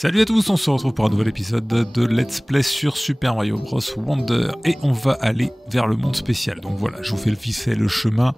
Salut à tous, on se retrouve pour un nouvel épisode de Let's Play sur Super Mario Bros Wonder et on va aller vers le monde spécial. Donc voilà, je vous fais le fait le chemin,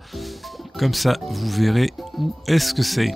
comme ça vous verrez où est-ce que c'est.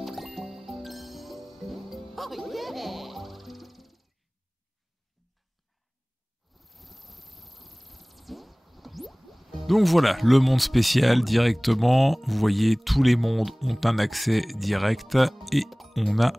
Donc voilà, le monde spécial directement. Vous voyez, tous les mondes ont un accès direct et on a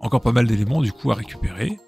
encore pas mal d'éléments du coup à récupérer.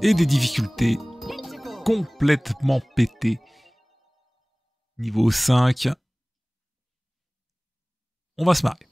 Et des difficultés complètement pétées. Niveau 5. On va se marrer.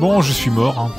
Bon, je suis mort. Hein.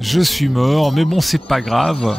Je suis mort, mais bon, c'est pas grave.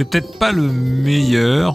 C'est peut-être pas le meilleur.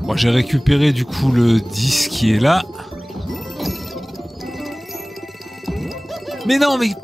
Bon, j'ai récupéré du coup le disque qui est là. Mais non, mais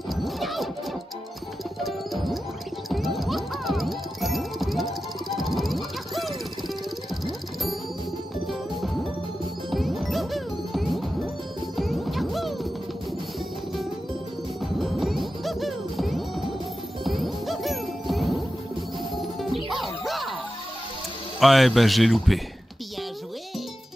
Ouais, bah j'ai loupé.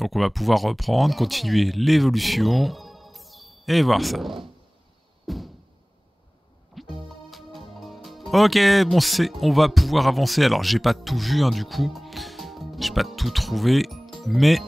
Donc on va pouvoir reprendre, continuer l'évolution et voir ça. Ok, bon c'est, on va pouvoir avancer. Alors j'ai pas tout vu hein, du coup, j'ai pas tout trouvé, mais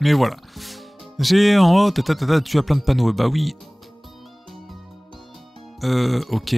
mais voilà. J'ai en haut, tu as plein de panneaux. Bah oui. Euh, ok.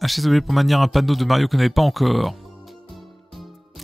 Achetez pour manière un panneau de Mario que vous n'avez pas encore.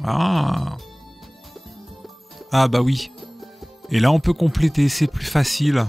Ah. Ah bah oui. Et là on peut compléter, c'est plus facile.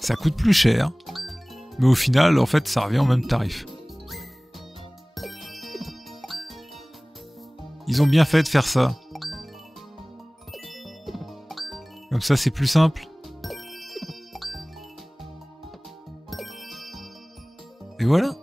Ça coûte plus cher. Mais au final, en fait, ça revient au même tarif. Ils ont bien fait de faire ça. Comme ça, c'est plus simple. Et voilà.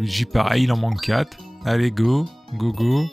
Luigi pareil, il en manque 4. Allez, go, go, go.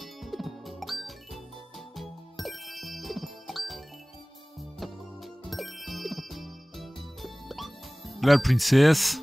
La princesse.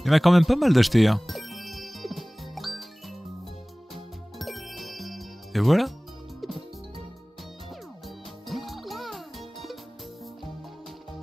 Il y en a quand même pas mal d'acheter. Hein. Et voilà.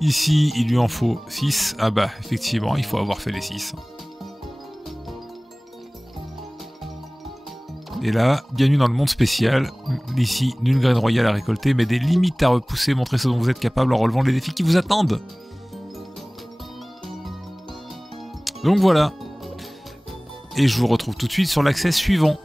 Ici, il lui en faut 6. Ah bah, effectivement, il faut avoir fait les 6. Et là, bienvenue dans le monde spécial. Ici, nulle graine royale à récolter, mais des limites à repousser. Montrez ce dont vous êtes capable en relevant les défis qui vous attendent. Donc voilà. Et je vous retrouve tout de suite sur l'accès suivant.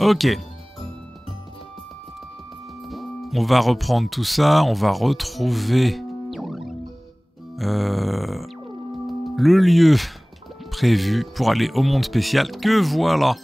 Ok. On va reprendre tout ça, on va retrouver euh, le lieu prévu pour aller au monde spécial, que voilà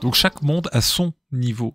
Donc chaque monde a son niveau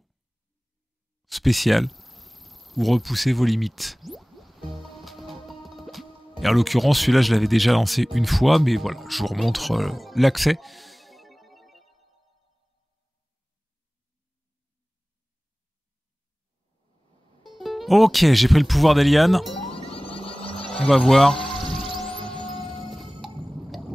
spécial, où repousser vos limites. Et en l'occurrence, celui-là, je l'avais déjà lancé une fois, mais voilà, je vous remontre euh, l'accès. Ok, j'ai pris le pouvoir d'Eliane. On va voir.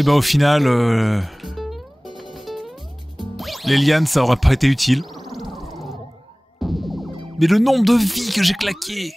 Et bah au final, euh... les lianes, ça aurait pas été utile. Mais le nombre de vies que j'ai claqué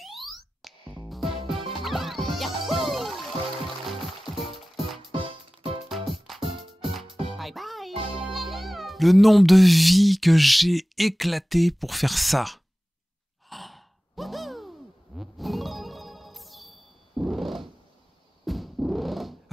Le nombre de vies que j'ai éclaté pour faire ça.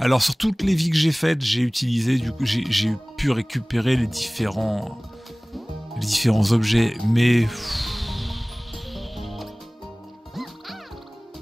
Alors sur toutes les vies que j'ai faites, j'ai utilisé, j'ai pu récupérer les différents, les différents objets, mais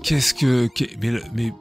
qu'est-ce que, mais,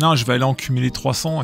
non, je vais aller en cumuler 300.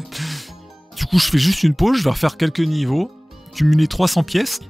Du coup, je fais juste une pause, je vais refaire quelques niveaux, cumuler 300 pièces,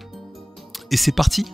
et c'est parti.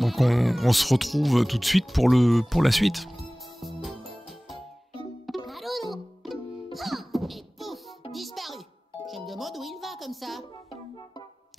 Donc on, se retrouve tout de suite pour la suite.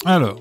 Alors.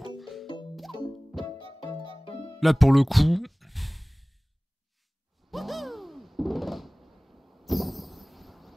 Là pour le coup.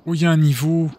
Oh, il y a un niveau.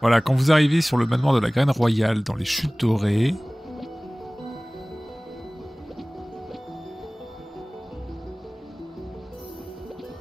Voilà, quand vous arrivez sur le manoir de la graine royale dans les chutes dorées,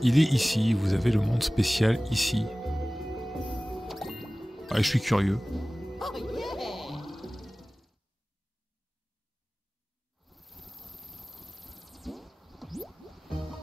il est ici, vous avez le monde spécial ici. Ah, je suis curieux.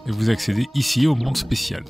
Et vous accédez ici au monde spécial.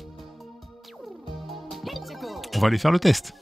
On va aller faire le test.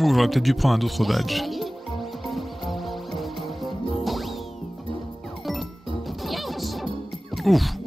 Oh, j'aurais peut-être dû prendre un autre badge. Ouf.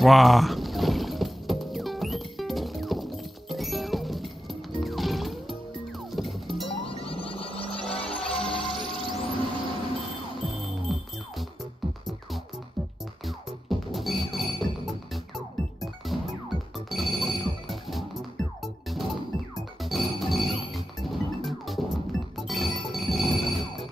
哇。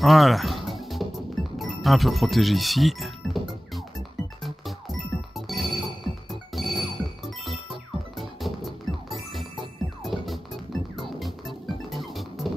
Voilà. Un peu protégé ici.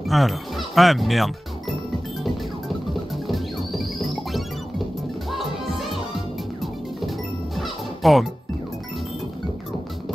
Alors. Ah merde. Oh.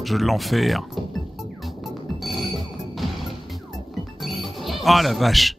Je l'enfer. Ah la vache.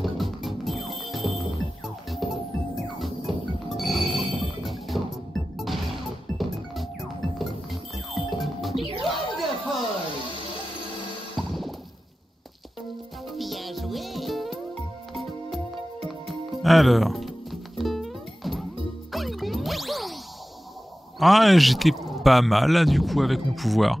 J'étais pas mal, là, du coup, avec mon pouvoir.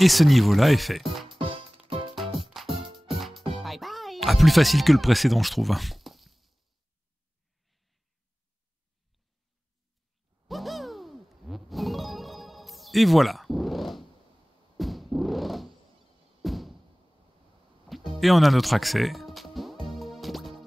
Et ce niveau-là est fait. Ah, plus facile que le précédent, je trouve. Et voilà. Et on a notre accès.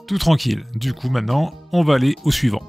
Tout tranquille. Du coup, maintenant, on va aller au suivant.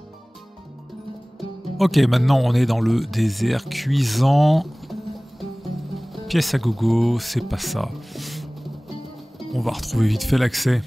Ok, maintenant on est dans le désert cuisant. Pièce à gogo, c'est pas ça. On va retrouver vite fait l'accès.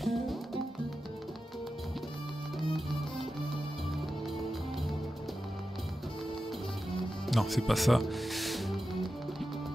Non, c'est pas ça.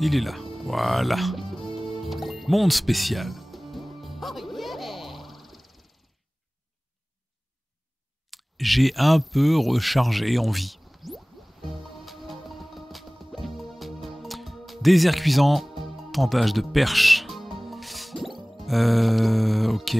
Il est là. Voilà. Monde spécial. J'ai un peu rechargé en vie. Désert cuisant, tentage de perche. Euh, ok.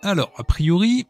Alors, a priori,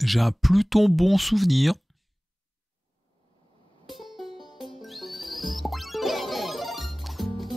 j'ai un plutôt bon souvenir.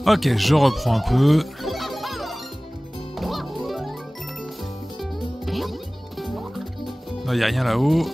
Ok, je reprends un peu. Il n'y a rien là-haut.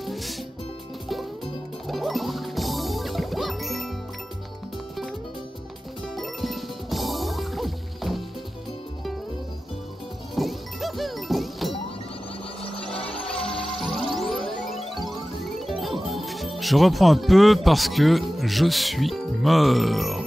Je reprends un peu parce que je suis mort.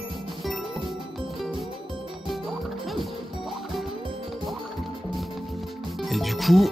Et du coup,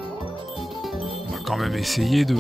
essayer de...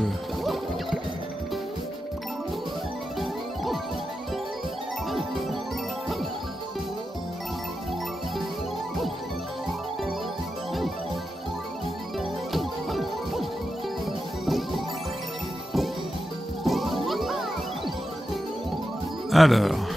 Alors...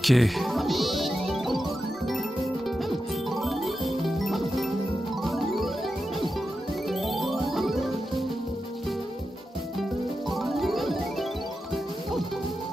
Ok.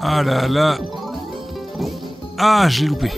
Ah là là. Ah, j'ai loupé.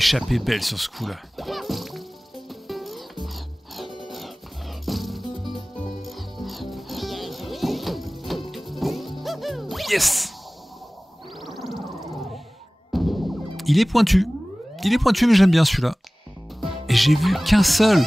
Échappé belle sur ce coup-là. Yes Il est pointu. Il est pointu, mais j'aime bien celui-là. Et j'ai vu qu'un seul.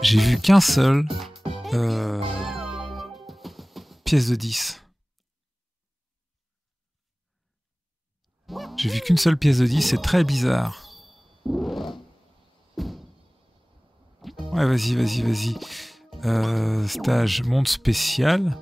J'ai vu qu'un seul. Euh, pièce de 10. J'ai vu qu'une seule pièce de 10, c'est très bizarre. Ouais, vas-y, vas-y, vas-y. Euh, stage monde spécial.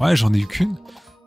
Ouais, j'en ai eu qu'une.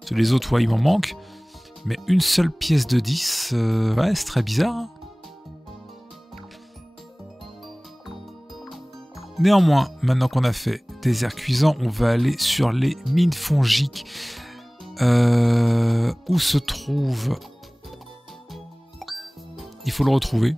Les autres, ouais, il m'en manque. Mais une seule pièce de 10, euh, ouais, c'est très bizarre. Hein. Néanmoins, maintenant qu'on a fait désert cuisant, on va aller sur les mines fongiques. Euh, où se trouve... Il faut le retrouver.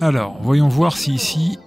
Alors, voyons voir si ici...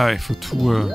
Ah ouais, faut tout... Euh...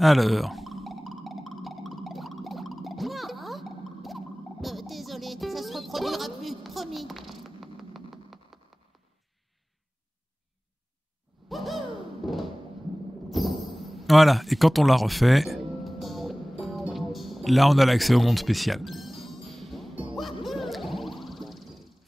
Alors. Euh, désolé, ça se reproduira plus, promis. Voilà, et quand on l'a refait, là on a l'accès au monde spécial.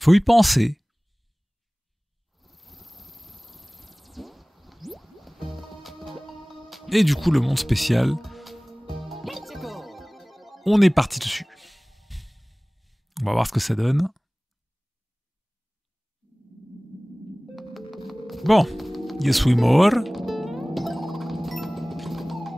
Faut y penser. Et du coup, le monde spécial, on est parti dessus. On va voir ce que ça donne. Bon, yes we more.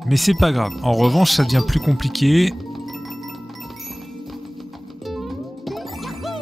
Mais c'est pas grave. En revanche, ça devient plus compliqué.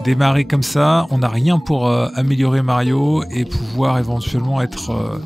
Démarrer comme ça, on n'a rien pour euh, améliorer Mario et pouvoir éventuellement être euh,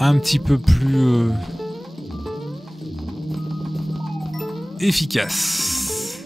un petit peu plus euh, efficace.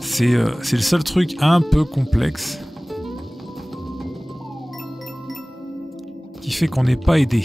C'est euh, c'est le seul truc un peu complexe qui fait qu'on n'est pas aidé.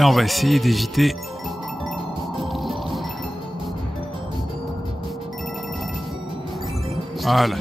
Là, on va essayer d'éviter. Voilà.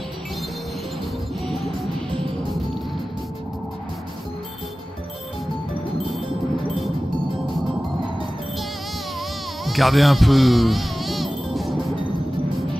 Garder un peu...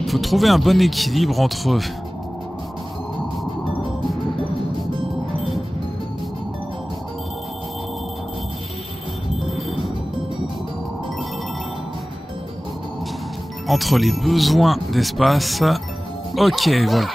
Faut trouver un bon équilibre entre... entre les besoins d'espace. Ok, voilà.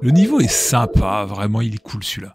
Le niveau est sympa, vraiment, il est cool celui-là.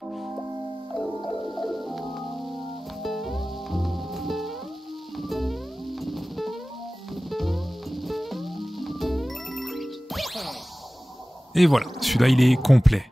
Et voilà, celui-là il est complet.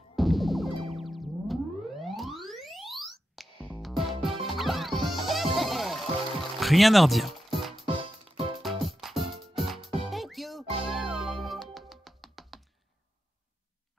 Rien à redire.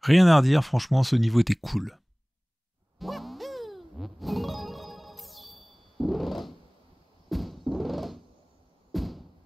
Rien à redire, franchement, ce niveau était cool.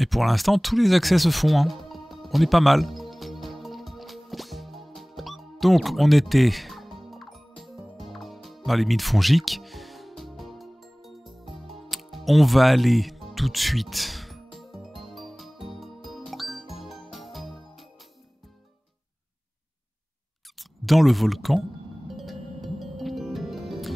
Et pour l'instant, tous les accès se font. hein. On est pas mal. Donc, on était dans les mines fongiques. On va aller tout de suite dans le volcan.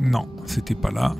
Non, c'était pas là.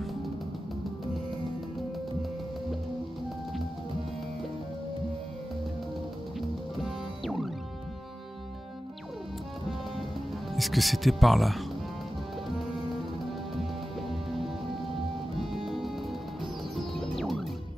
Est-ce que c'était par là?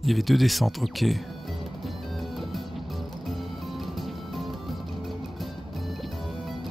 Il y avait deux descentes, ok.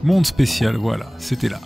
Monde spécial, voilà, c'était là.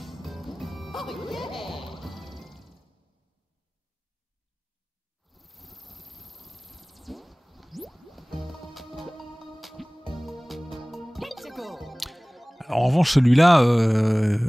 En revanche, celui-là, euh,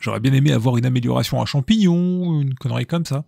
j'aurais bien aimé avoir une amélioration à champignon, une connerie comme ça.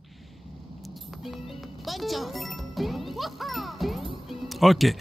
Ok,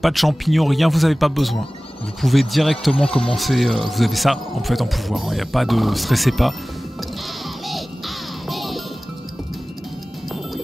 pas de champignons, rien, vous avez pas besoin. Vous pouvez directement commencer, euh, vous avez ça en fait en pouvoir, il n'y a pas de stressez pas.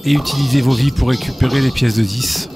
Et utilisez vos vies pour récupérer les pièces de 10.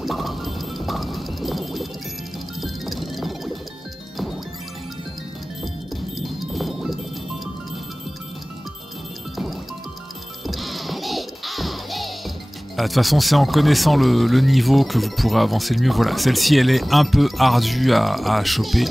Ah, de toute façon, c'est en connaissant le, niveau que vous pourrez avancer le mieux. Voilà, celle-ci, elle est un peu ardue à, choper.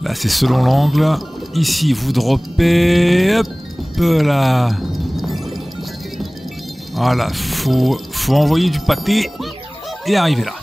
Là, c'est selon l'angle. Ici, vous droppez. Hop là. Voilà, faut, faut envoyer du pâté et arriver là.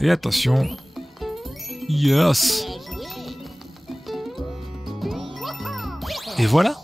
Et attention. Yes. Et voilà.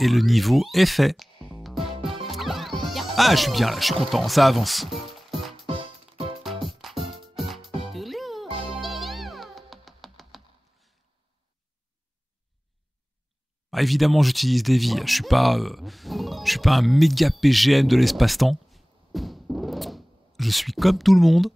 Et le niveau est fait. Ah, je suis bien là, je suis content, ça avance. Ah, évidemment, j'utilise des vies. Je suis pas, euh, je suis pas un méga PGM de l'espace-temps. Je suis comme tout le monde.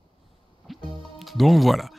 Donc voilà.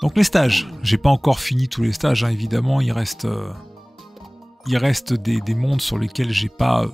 Donc les stages. J'ai pas encore fini tous les stages, hein, évidemment. Il reste, euh, il reste des, des mondes sur lesquels j'ai pas euh,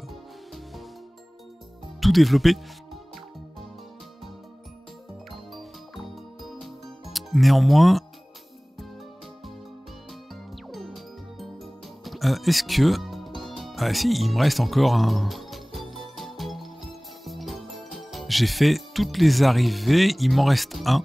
tout développé. Néanmoins, Euh, Est-ce que... Ah si, il me reste encore un... J'ai fait toutes les arrivées, il m'en reste un.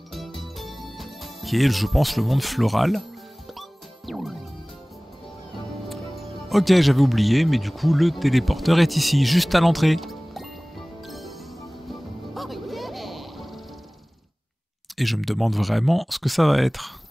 Qui est, je pense, le monde floral. Ok, j'avais oublié, mais du coup, le téléporteur est ici, juste à l'entrée. Et je me demande vraiment ce que ça va être.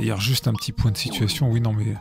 D'ailleurs, juste un petit point de situation. Oui, non, mais...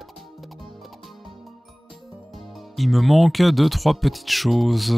Il me manque deux, trois petites choses.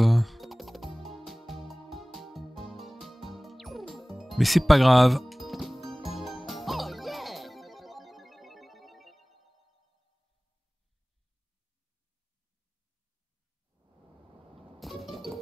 Mais c'est pas grave.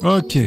Ok.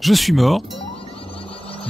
Je suis mort.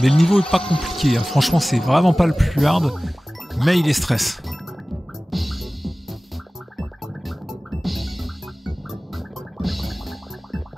Mais le niveau est pas compliqué. hein. Franchement, c'est vraiment pas le plus hard. Mais il est stress.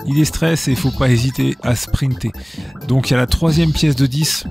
Il est stress et il faut pas hésiter à sprinter. Donc il y a la troisième pièce de 10.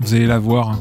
Vous allez la voir. hein.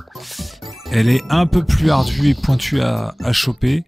Elle est un peu plus ardue et pointue à, à choper.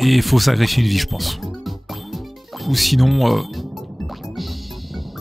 Et il faut sacrifier une vie, je pense. Ou sinon, euh,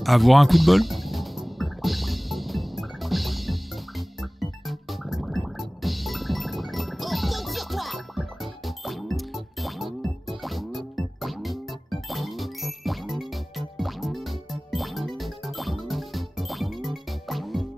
avoir un coup de bol.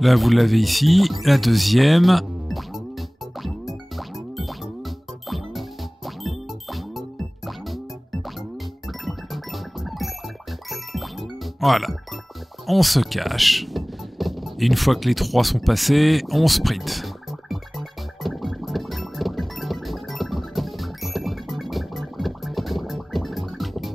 Là, vous l'avez ici. La deuxième. Voilà. On se cache. Et une fois que les trois sont passés, on sprint.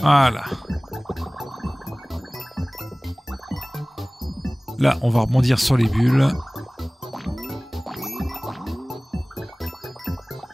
Voilà. Là, on va rebondir sur les bulles.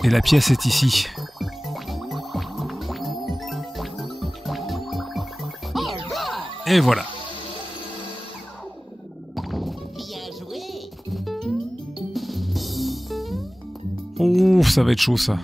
Et la pièce est ici. Et voilà. Bien joué. Oh, ça va être chaud ça.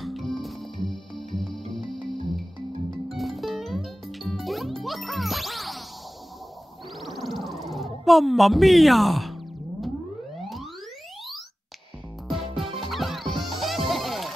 Mamma mia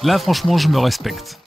Là, franchement, je me respecte.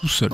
Tout seul.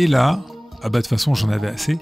Et là, ah bah de toute façon, j'en avais assez.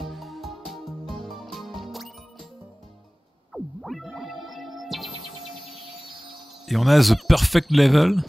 Et on a The Perfect Level.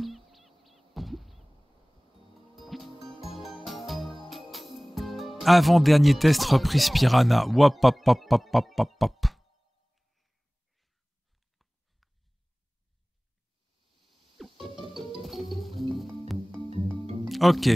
Avant-dernier test reprise Piranha. Wap. Ok.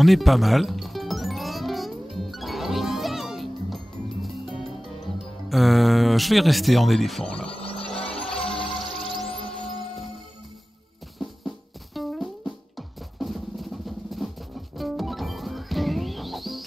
On est pas mal. Euh, je vais rester en éléphant là.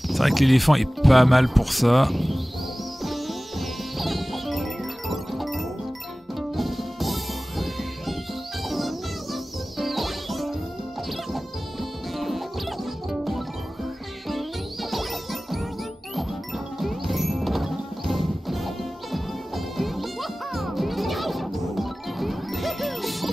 C'est vrai que l'éléphant est pas mal pour ça.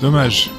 Dommage.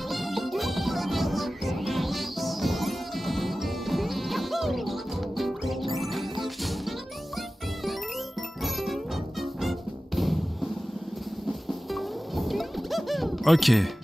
Ok.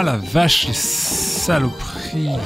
Ah la vache, les saloperies.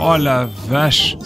Oh la vache.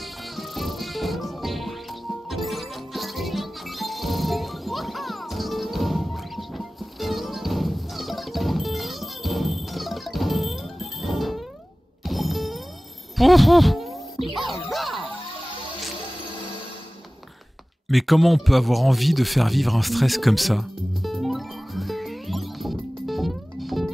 Mais comment on peut avoir envie de faire vivre un stress comme ça.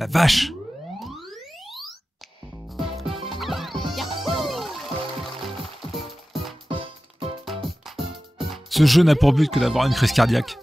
La vache Ce jeu n'a pour but que d'avoir une crise cardiaque.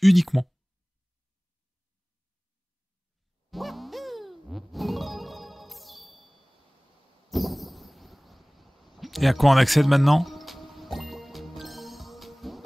Uniquement. Et à quoi on accède maintenant?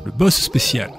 Le boss spécial.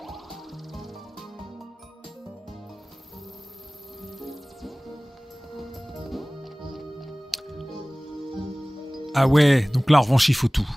Ah ouais, donc là en revanche il faut tout.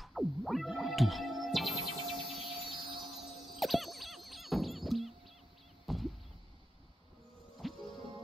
Tout.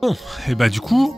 Bon, et bah du coup,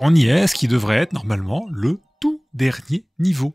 on y est, ce qui devrait être normalement le dernier niveau.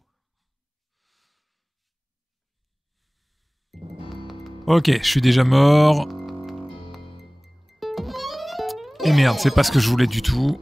Ok, je suis déjà mort. Et merde, c'est pas ce que je voulais du tout.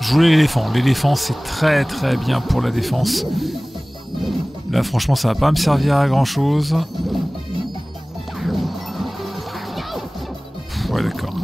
Je voulais l'éléphant. L'éléphant, c'est très très bien pour la défense. Là, franchement, ça va pas me servir à grand chose. Ouais, d'accord.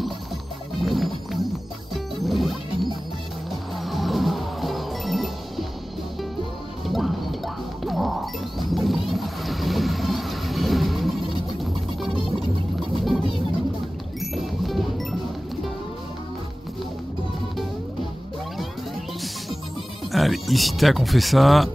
Tac, on fait ça.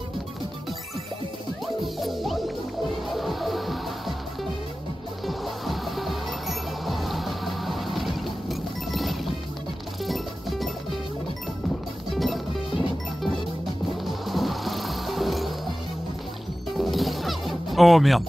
Oh merde.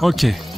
Ok.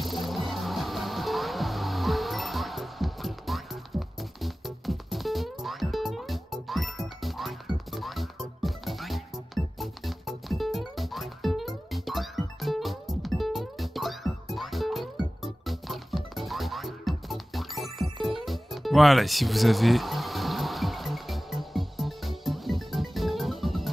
Voilà, ici vous avez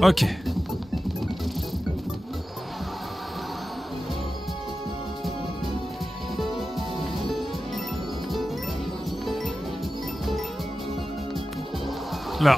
Ok.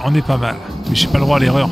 On est pas mal. Mais j'ai pas le droit à l'erreur.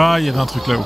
Ah, il y avait un truc là-haut.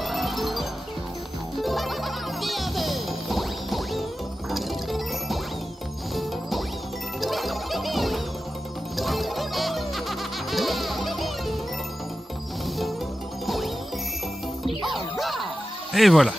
Et voilà.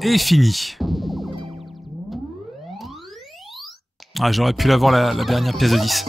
Et fini. Ah, j'aurais pu l'avoir la, dernière pièce de 10.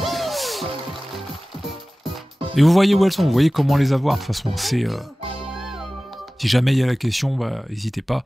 Et vous voyez où elles sont, vous voyez comment les avoir. De toute façon, c'est. euh, Si jamais il y a la question, bah, n'hésitez pas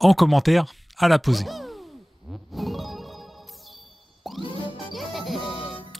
en commentaire à la poser.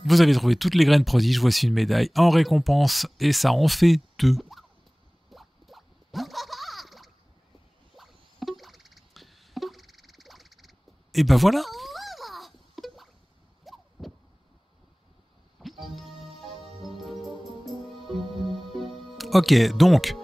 Vous avez trouvé toutes les graines prodiges, voici une médaille en récompense, et ça en fait deux. Et ben voilà Ok, donc,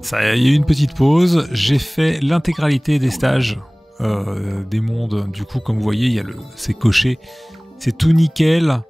ça, il y a eu une petite pause. J'ai fait l'intégralité des stages euh, des mondes. Du coup, comme vous voyez, il y a le, c'est coché. C'est tout nickel.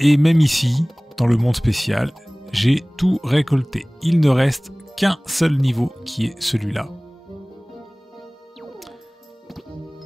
Et même ici, dans le monde spécial, j'ai tout récolté. Il ne reste qu'un seul niveau qui est celui-là.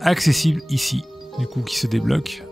Accessible ici, du coup, qui se débloque.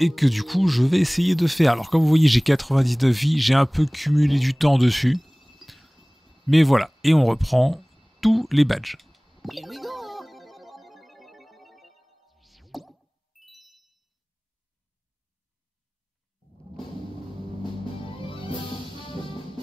Et que du coup je vais essayer de faire. Alors comme vous voyez j'ai 99 vies, j'ai un peu cumulé du temps dessus. Mais voilà, et on reprend tous les badges.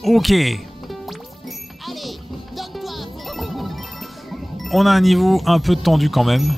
Ok, on a un niveau un peu tendu quand même.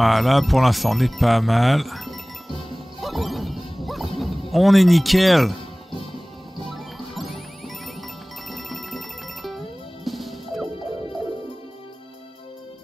Voilà, pour l'instant on est pas mal. On est nickel.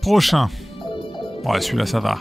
Prochain. Ouais, celui-là ça va.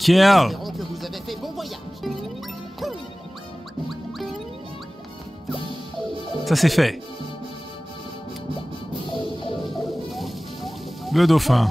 Nickel. Espérons que vous avez fait bon voyage. Ça c'est fait. Le dauphin.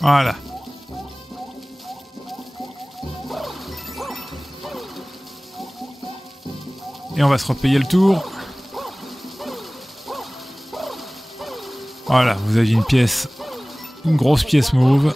Voilà. Et on va se repayer le tour. Voilà, vous aviez une pièce, une grosse pièce mauve.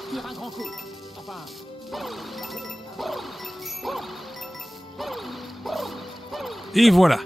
Et voilà.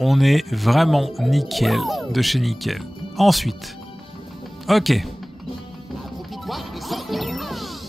On est vraiment nickel de chez nickel. Ensuite. Ok.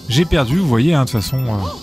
J'ai perdu, vous voyez, hein, de toute façon. euh.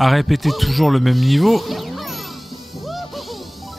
À répéter toujours le même niveau.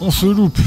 On se loupe.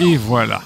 Et voilà.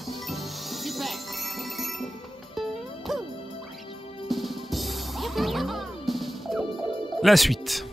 La suite.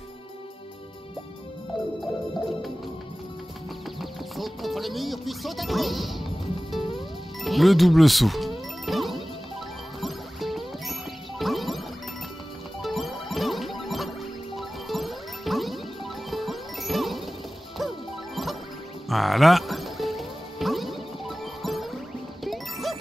Le double saut.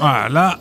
Voilà.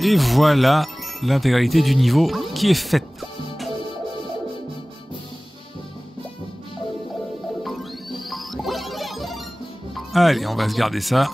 Et voilà l'intégralité du niveau qui est faite. Allez, on va se garder ça.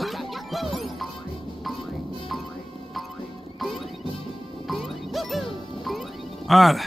Voilà.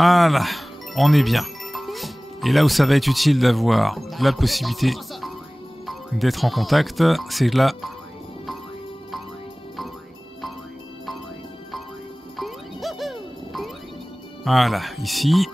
Voilà, on est bien. Et là où ça va être utile d'avoir la possibilité d'être en contact, c'est là. Voilà, ici.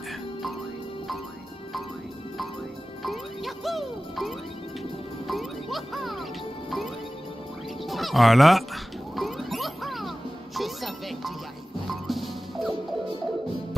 Voilà.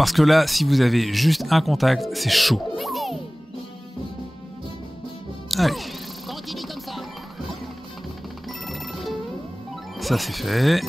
Parce que là, si vous avez juste un contact, c'est chaud. Allez, ça c'est fait.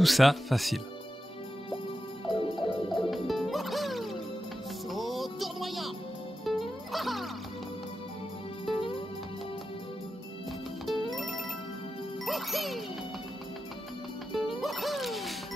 Tout ça, facile.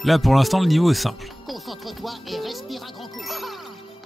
Là, pour l'instant, le niveau est simple. Concentre-toi et respire un grand coup.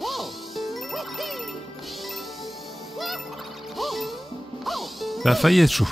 Oh Ça a failli être chaud.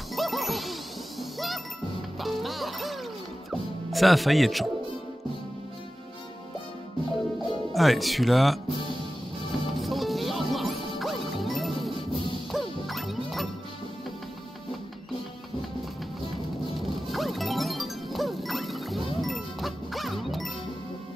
Ça a failli être chaud. Allez, celui-là.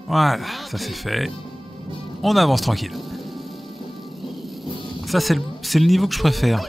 Voilà, ça c'est fait. On avance tranquille. Ça, c'est le, c'est le niveau que je préfère.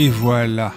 Et voilà.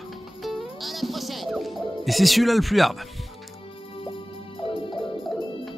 Et c'est celui-là le plus hard.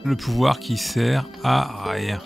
Le pouvoir qui sert à rien.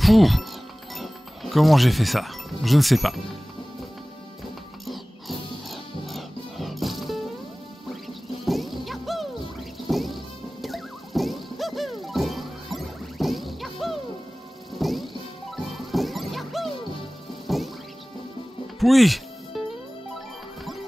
Pouh Comment j'ai fait ça? Je ne sais pas.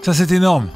Ça c'est énorme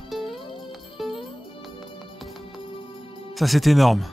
Ça c'est énorme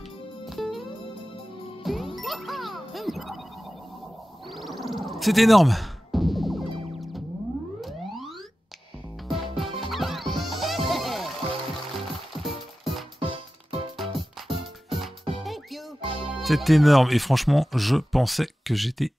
C'est énorme. C'est énorme et franchement, je pensais que j'étais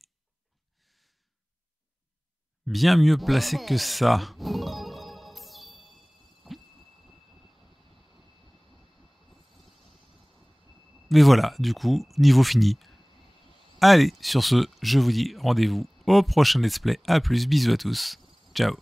bien mieux placé que ça. Mais voilà, du coup, niveau fini. Allez, sur ce, je vous dis rendez-vous au prochain let's play. A plus, bisous à tous. Ciao.